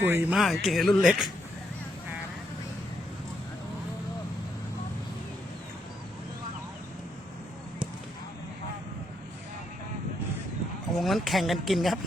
คุยมากเก่งรุ่นเล็ก วงนั้นแข่งกันกินครับ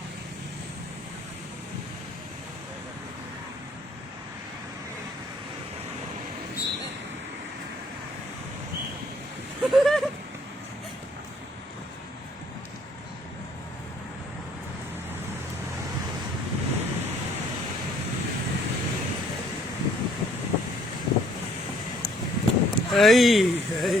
เฮ้ยเฮ้ย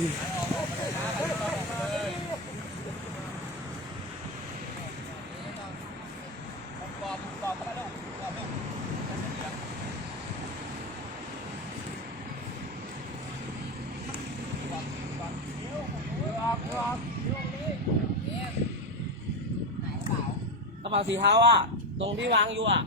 กระเป๋าสีเทาอะ ตรงที่วางอยู่อะ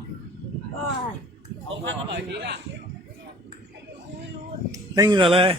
ตรงข้างกระเป๋าทิ้งอะ ได้เหงื่อเลย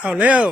เอาเร็ว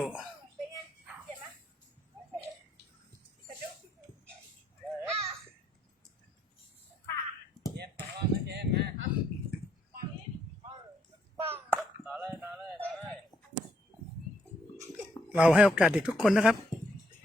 เราให้โอกาสเด็กทุกคนนะครับ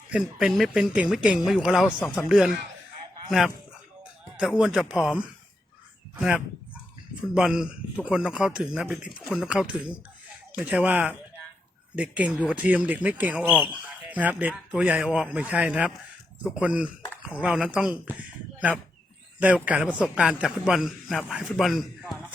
เป็นเป็นไม่เป็นเก่งไม่เก่งมาอยู่กับเราสองสามเดือนนะครับแต่อ้วนจะผอมนะครับ ฟุตบอลทุกคนต้องเข้าถึงนะเด็กทุกคนต้องเข้าถึง ไม่ใช่ว่าเด็กเก่งอยู่กับทีม เด็กไม่เก่งเอาออกนะครับ เด็กตัวใหญ่เอาออกไม่ใช่นะครับ ทุกคนของเรานั้นต้องนะครับ ได้โอกาสและประสบการณ์จากฟุตบอลนะครับให้ฟุตบอล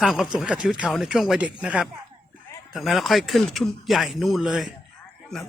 สร้างความสุขให้กับชีวิตเขาในช่วงวัยเด็กนะครับ จากนั้นเราค่อยขึ้นชุดใหญ่นู่นเลยนะครับ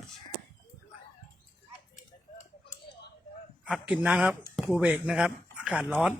พักกินน้ำครับครูเบรกนะครับ อากาศร้อน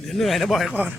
เดี๋ยวเหนื่อยนะบอกให้ก่อน